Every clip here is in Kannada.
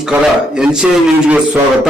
ಎನ್ಸಿಐ ನ್ಯೂಸ್ಗೆ ಸ್ವಾಗತ.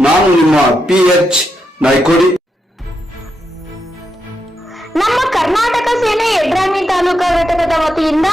ನಾನು ನಿಮ್ಮ ಪಿ ಎಚ್ ನಾಯ್ಕೋಡಿ. ನಮ್ಮ ಕರ್ನಾಟಕ ಸೇನೆ ಎಡ್ರಾಮಿ ತಾಲೂಕಾ ಘಟಕದ ವತಿಯಿಂದ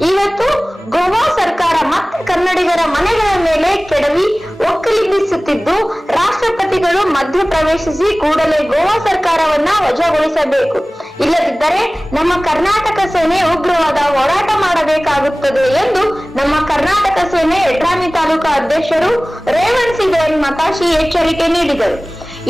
ಇವತ್ತು ಗೋವಾ ಸರ್ಕಾರ ಮತ್ತೆ ಕನ್ನಡಿಗರ ಮನೆಗಳ ಮೇಲೆ ಕೆಡವಿ ಒಕ್ಕಲಿಗಿಸುತ್ತಿದ್ದು ರಾಷ್ಟ್ರಪತಿಗಳು ಮಧ್ಯ ಪ್ರವೇಶಿಸಿ ಕೂಡಲೇ ಗೋವಾ ಸರ್ಕಾರವನ್ನ ವಜಾಗೊಳಿಸಬೇಕು. ಇಲ್ಲದಿದ್ದರೆ ನಮ್ಮ ಕರ್ನಾಟಕ ಸೇನೆ ಉಗ್ರವಾದ ಹೋರಾಟ ಮಾಡಬೇಕಾಗುತ್ತದೆ ಎಂದು ನಮ್ಮ ಕರ್ನಾಟಕ ಸೇನೆ ಯಡ್ರಾಮಿ ತಾಲೂಕಾ ಅಧ್ಯಕ್ಷರು ರೇವಣ್ ಸಿಂಗ್ ಮತಾಶಿ ಎಚ್ಚರಿಕೆ ನೀಡಿದರು.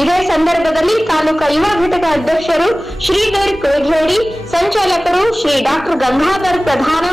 ಇದೇ ಸಂದರ್ಭದಲ್ಲಿ ತಾಲೂಕ ಯುವ ಘಟಕ ಅಧ್ಯಕ್ಷರು ಶ್ರೀಧರ್ ಕೊಳಗೇಡಿ ಸಂಚಾಲಕರು ಶ್ರೀ ಡಾಕ್ಟರ್ ಗಂಗಾಧರ್ ಪ್ರಧಾನ,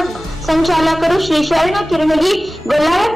ಸಂಚಾಲಕರು ಶ್ರೀ ಶರಣ ಕಿರಣಗಿ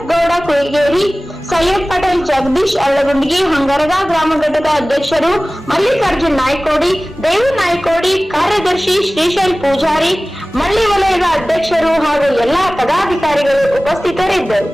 ಗೌಡ ಕೊಯ್ಗೇರಿ ಸೈಯದ್ ಪಟೇಲ್ ಜಗದೀಶ್ ಅಳ್ಳಗುಂಡಿಗೆ, ಹಂಗರಗ ಗ್ರಾಮ ಘಟಕ ಅಧ್ಯಕ್ಷರು ಮಲ್ಲಿಕಾರ್ಜುನ್ ನಾಯ್ಕೋಡಿ, ದೇವು ನಾಯ್ಕೋಡಿ, ಕಾರ್ಯದರ್ಶಿ ಶ್ರೀಶೈಲ್ ಪೂಜಾರಿ, ಮಳ್ಳಿ ವಲಯದ ಅಧ್ಯಕ್ಷರು ಹಾಗೂ ಎಲ್ಲಾ ಪದಾಧಿಕಾರಿಗಳು ಉಪಸ್ಥಿತರಿದ್ದರು.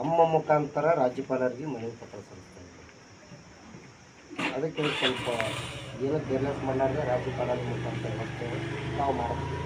ತಮ್ಮ ಮುಖಾಂತರ ರಾಜ್ಯಪಾಲರಿಗೆ ಮನವಿ ಪತ್ರ ಸಲ್ಲಿಸ್ತಾ ಅದಕ್ಕೆ ಸ್ವಲ್ಪ ಏನಕ್ಕೆ ಕೇರ್ಲೆಸ್ ಮಾಡಿದ್ರೆ ರಾಜ್ಯಪಾಲರ ಮುಖಾಂತರ ಮಾಡ್ತೇವೆ ನಾವು ಮಾಡ್ತೀವಿ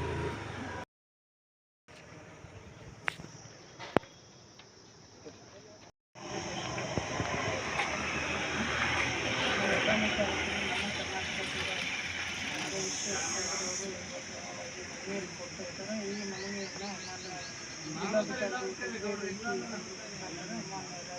ಏನು ಕೊಟ್ಟಿರ್ತಾರೆ ಈ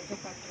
చెప్పండి